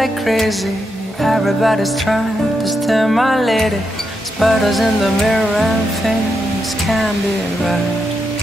like crazy. Everybody's trying to steal my lady. Spiders in the mirror and things can't be right.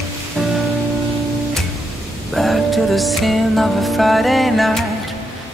Back to the scene of a Friday night.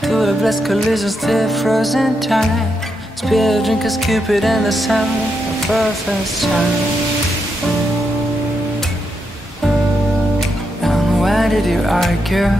To the blessed collisions, still frozen time. Spirit drinkers, Cupid, and the sound of our first child. And why did you argue?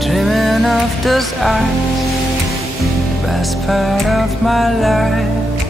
Dreaming of those eyes, best part of my life.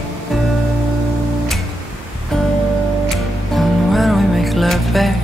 And when we make love, babe,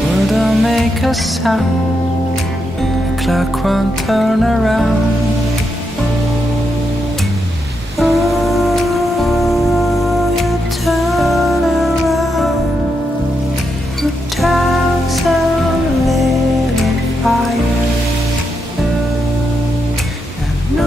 we don't make a sound. Clock won't turn around. Ooh, you turn around. You fire. And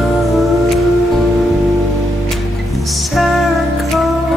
circle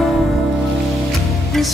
is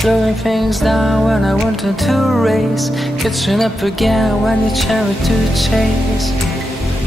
slowing things down when I wanted to race. Catching up again when you cherry to chase.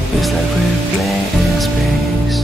Feels like we're playing in space.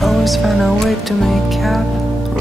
Always find a way to make up,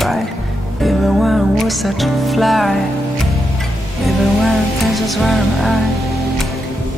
right? Even when we're such a fly. Even when things just run right.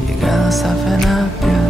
You gotta soften up your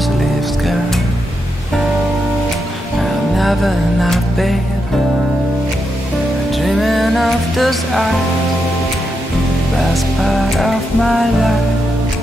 Those eyes, the best part of my life.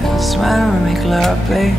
Cause when we make love, babe,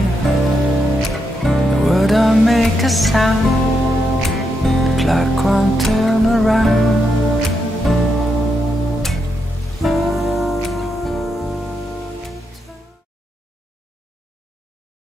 the world don't make a sound. The clock won't turn around.